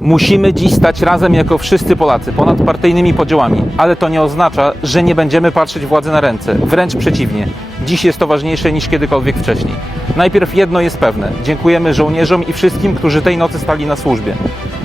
Musimy dziś stać razem jako wszyscy Polacy, ponad partyjnymi podziałami, ale to nie oznacza, że nie będziemy patrzeć władzy na ręce. Wręcz przeciwnie. Dziś jest to ważniejsze niż kiedykolwiek wcześniej. Najpierw jedno jest pewne. Dziękujemy żołnierzom i wszystkim, którzy tej nocy stali na służbie.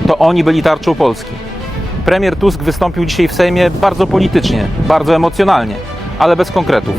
To oni byli tarczą Polski. Premier Tusk wystąpił dzisiaj w Sejmie bardzo politycznie, bardzo emocjonalnie, ale bez konkretów.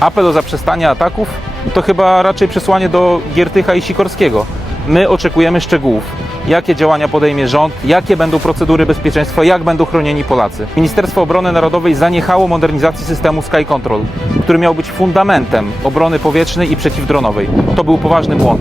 Apel o zaprzestanie ataków to chyba raczej przesłanie do Giertycha i Sikorskiego. My oczekujemy szczegółów. Jakie działania podejmie rząd, jakie będą procedury bezpieczeństwa, jak będą chronieni Polacy. Ministerstwo Obrony Narodowej zaniechało modernizacji systemu Sky Control, który miał być fundamentem obrony powietrznej i przeciwdronowej. To był poważny błąd.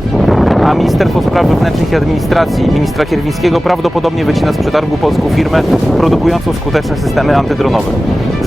A Ministerstwo Spraw Wewnętrznych i Administracji ministra Kierwińskiego prawdopodobnie wycina z przetargu polską firmę produkującą skuteczne systemy antydronowe.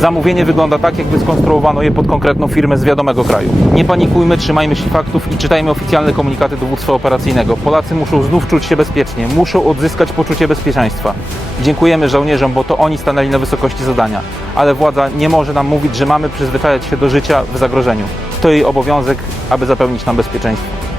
Zamówienie wygląda tak, jakby skonstruowano je pod konkretną firmę z wiadomego kraju. Nie panikujmy, trzymajmy się faktów i czytajmy oficjalne komunikaty dowództwa operacyjnego. Polacy muszą znów czuć się bezpiecznie, muszą odzyskać poczucie bezpieczeństwa. Dziękujemy żołnierzom, bo to oni stanęli na wysokości zadania, ale władza nie może nam mówić, że mamy przyzwyczajać się do życia w zagrożeniu. To jej obowiązek, aby zapewnić nam bezpieczeństwo.